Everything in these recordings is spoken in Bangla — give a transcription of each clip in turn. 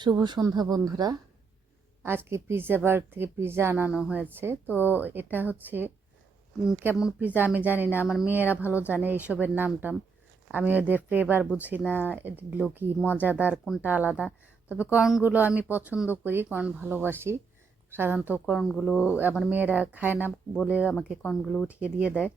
শুভ সন্ধ্যা বন্ধুরা। আজকে পিৎজা বার থেকে পিৎজা আনানো হয়েছে। তো এটা হচ্ছে কেমন পিৎজা আমি জানি না। আমার মেয়েরা ভালো জানে এইসবের নামটাম। আমি ওদের ফ্লেভার বুঝি না, এগুলো কি মজাদার, কোনটা আলাদা? তবে কর্নগুলো আমি পছন্দ করি কর্ন ভালোবাসি। সাধারণত কর্নগুলো আমার মেয়েরা খায় না বলে আমাকে কর্নগুলো উঠিয়ে দিয়ে দেয়।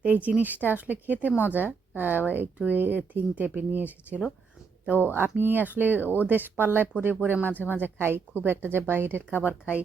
তো এই জিনিসটা আসলে খেতে মজা। একটু থিং টাইপে নিয়ে এসেছিল। তো আমি আসলে ওদের পাল্লায় পরে পরে মাঝে মাঝে খাই। খুব একটা যে বাইরের খাবার খাই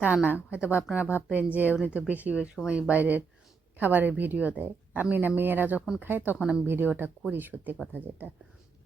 তা না। হয়তো আপনারা ভাববেন যে উনি তো বেশি সময় বাইরের খাবারের ভিডিও দেয়। আমি না, মেয়েরা যখন খায় তখন আমি ভিডিওটা করি সত্যি কথা যেটা।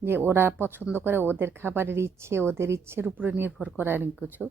যে ওরা পছন্দ করে ওদের খাবারের ইচ্ছে, ওদের ইচ্ছের উপরে নির্ভর করে অনেক কিছু।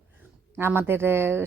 আমাদের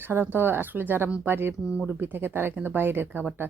সাধারণত আসলে যারা বাড়ির মুরব্বী থাকে তারা কিন্তু বাইরের খাবারটা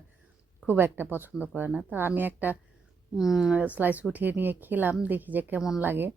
খুব একটা পছন্দ করে না। তো আমি একটা স্লাইস উঠিয়ে নিয়ে খেলাম, দেখি যে কেমন লাগে।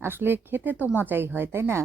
আসলে খেতে তো মজাই হয়, তাই না?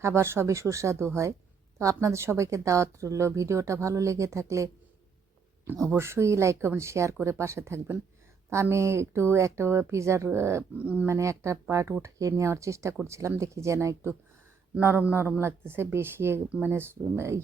খাবার সবই সুস্বাদু হয়। তো আপনাদের সবাইকে দাওয়াত রইল। ভিডিওটা ভালো লেগে থাকলে অবশ্যই লাইক কমেন্ট শেয়ার করে পাশে থাকবেন। তো আমি একটু একটা পিজার মানে একটা পার্ট উঠিয়ে নেওয়ার চেষ্টা করছিলাম। দেখি যে না একটু নরম নরম লাগতেছে। বেশি মানে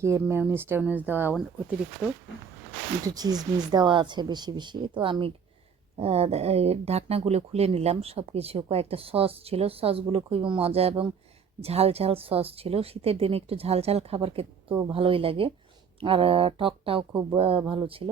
ইয়ে মেয়নিজ টেউনিজ দেওয়া অতিরিক্ত একটু চিজ মিজ দেওয়া আছে বেশি বেশি। তো আমি ঢাকনাগুলো খুলে নিলাম সব কিছু কয়েকটা সস ছিল, সসগুলো খুবই মজা এবং ঝাল ঝাল সস ছিল। শীতের দিনে একটু ঝাল ঝাল খাবার খেতে তো ভালোই লাগে। আর টকটাও খুব ভালো ছিল।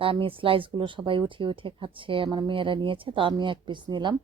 তা আমি স্লাইসগুলো সবাই উঠিয়ে উঠে খাচ্ছে, আমার মেয়েরা নিয়েছে, তো আমি এক পিস নিলাম।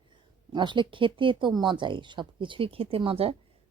আসলে খেতে তো মজাই সব কিছুই খেতে মজা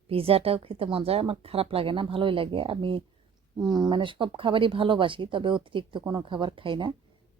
পিৎজাটাও খেতে মজা, আমার খারাপ লাগে না, ভালোই লাগে। আমি মানে সব খাবারই ভালোবাসি, তবে অতিরিক্ত কোনো খাবার খাই না।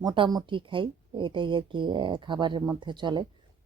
মোটামুটি খাই, এটাই আর কি খাবারের মধ্যে চলে।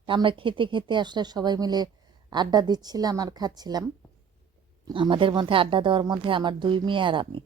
আমরা খেতে খেতে আসলে সবাই মিলে আড্ডা দিচ্ছিলাম আর খাচ্ছিলাম। আমাদের মধ্যে আড্ডা দেওয়ার মধ্যে আমার দুই মেয়ে আর আমি।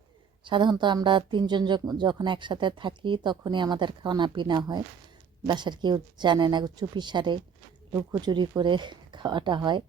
সাধারণত আমরা তিনজন যখন একসাথে থাকি তখনই আমাদের খাওয়ানা পিনা হয়। বাসার কেউ জানে না, চুপি সারে লুকোচুরি করে খাওয়াটা হয়।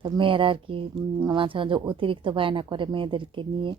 তো মেয়েরা আর কি মাঝে মাঝে অতিরিক্ত বায়না করে মেয়েদেরকে নিয়ে।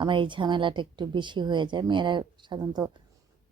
আমার এই ঝামেলাটা একটু বেশি হয়ে যায়। মেয়েরা সাধারণত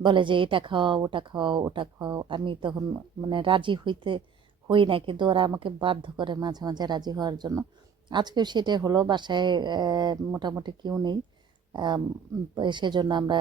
বলে যে, এটা খাওয়াও ওটা খাওয়াও ওটা খাওয়াও আমি তখন মানে রাজি হইতে হই না কিন্তু ওরা আমাকে বাধ্য করে মাঝে মাঝে রাজি হওয়ার জন্য। আজকেও সেটা হলো, বাসায় মোটামুটি কেউ নেই। সেজন্য আমরা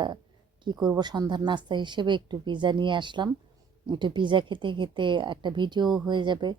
কি করব, সন্ধ্যার নাস্তা হিসেবে একটু পিজা নিয়ে আসলাম। একটু পিৎজা খেতে খেতে একটা ভিডিও হয়ে যাবে,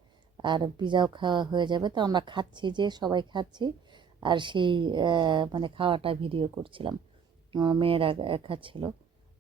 আর পিজাও খাওয়া হয়ে যাবে। তো আমরা খাচ্ছি যে, সবাই খাচ্ছি, আর সেই মানে খাওয়াটা ভিডিও করছিলাম। মেয়েরা খাচ্ছিল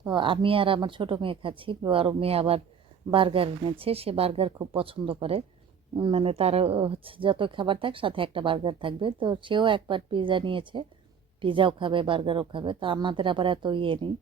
তো আমি আর আমার ছোট মেয়ে খাচ্ছি আর মেয়ে আবার বার্গার এনেছে, সে বার্গার খুব পছন্দ করে। মানে তার হচ্ছে যত খাবার থাক সাথে একটা বার্গার থাকবে। তো সেও একবার পিৎজা নিয়েছে পিৎজাও খাবে, বার্গারও খাবে। তো আমাদের আবার এত ইয়ে নেই,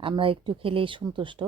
আমরা একটু খেলেই সন্তুষ্ট।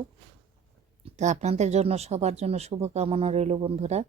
তো আপনাদের জন্য, সবার জন্য শুভকামনা রইল বন্ধুরা।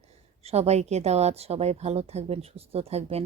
সবাইকে দাওয়াত, সবাই ভালো থাকবেন, সুস্থ থাকবেন।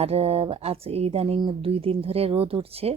আর আজ ইদানিং দুই দিন ধরে রোদ উঠছে।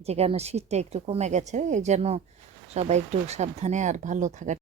যে কারণে শীতটা একটু কমে গেছে এই জন্য সবাই একটু সাবধানে আর ভালো থাকার